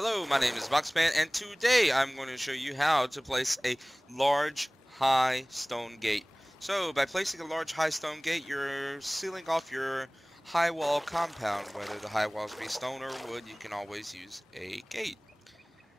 Hello, my name is Boxman, and today I'm going to show you how to place a large, high stone gate. So, by placing a large, high stone gate, you're sealing off your high wall compound. Whether the high walls be stone or wood, you can always use a gate.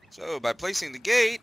So, by placing the gate,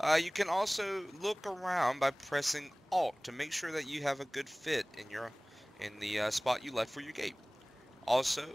uh, you can also look around by pressing Alt to make sure that you have a good fit in your in the uh, spot you left for your gate. Also,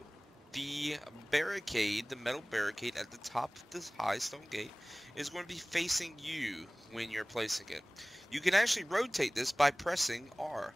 the barricade, the metal barricade at the top of this high stone gate is going to be facing you when you're placing it. You can actually rotate this by pressing R.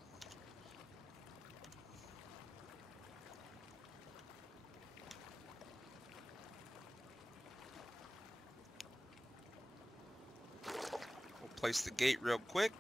We'll place the gate real quick.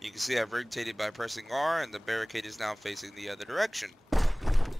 You can see I've rotated by pressing R and the barricade is now facing the other direction.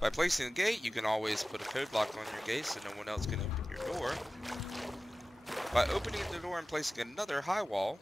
By placing a gate, you can always put a code block on your gate so no one else can open your door. By opening the door and placing another high wall,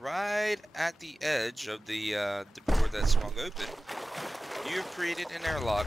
right at the edge of the, uh, the door that swung open, you've created an airlock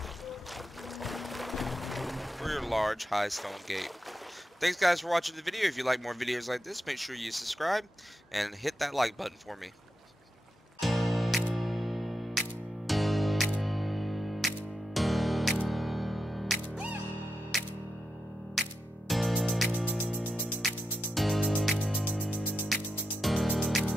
for your large high stone gate. Thanks guys for watching the video. If you like more videos like this, make sure you subscribe and hit that like button for me.